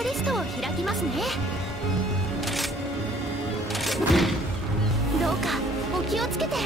トリストを開きますね。どうかお気をつけて。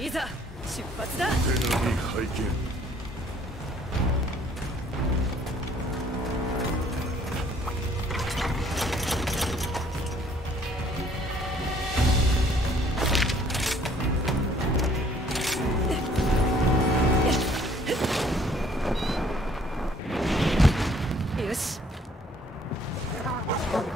いざ出発だ。手紙拝見。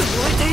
燃えている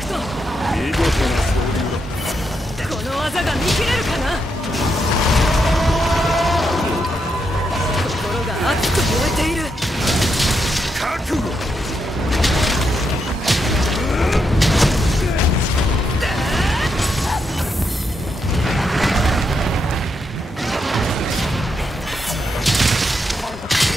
見事なだ。この技が見切れるかな？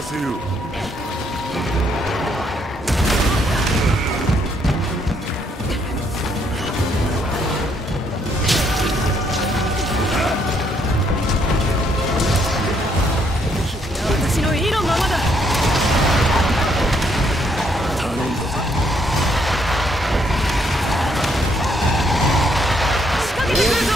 せよ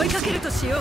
追いかけるとしよう。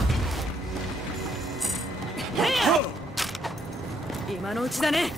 今のうちだね。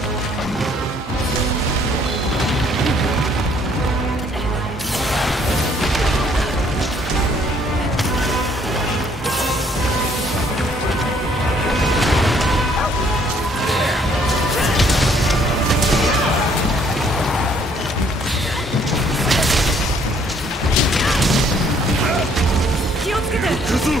仕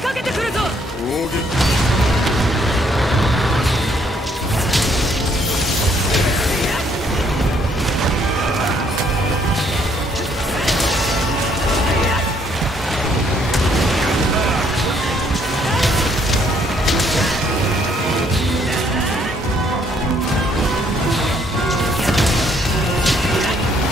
掛けてくるぞ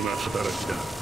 な働きだ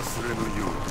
忘れぬように。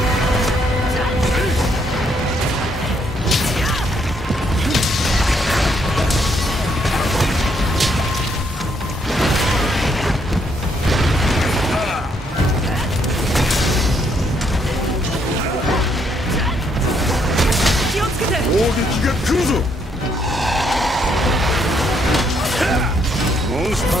もう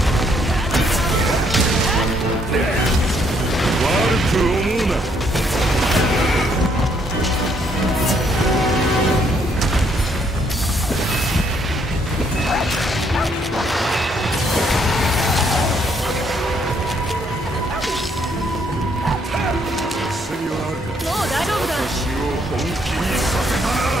大丈夫だ。私を本気にさせたな